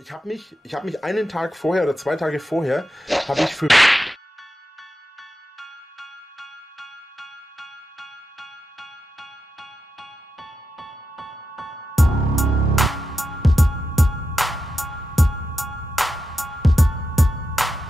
Ich habe mich, ich habe mich einen Tag vorher oder zwei Tage vorher, habe ich für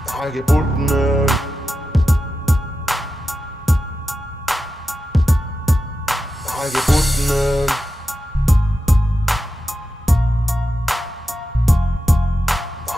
Dargebotene Dargebotene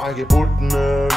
gebotene.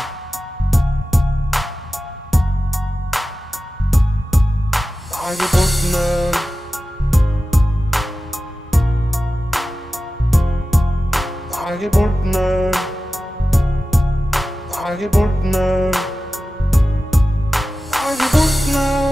Gebotene. Gebotene. Gebotene. Gebotene.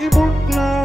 Gebotene.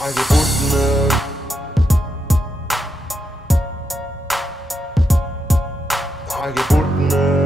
Angebotene. Angebotene.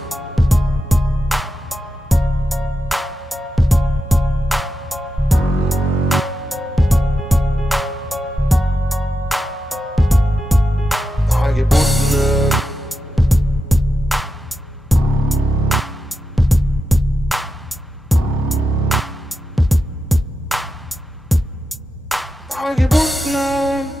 I won't now.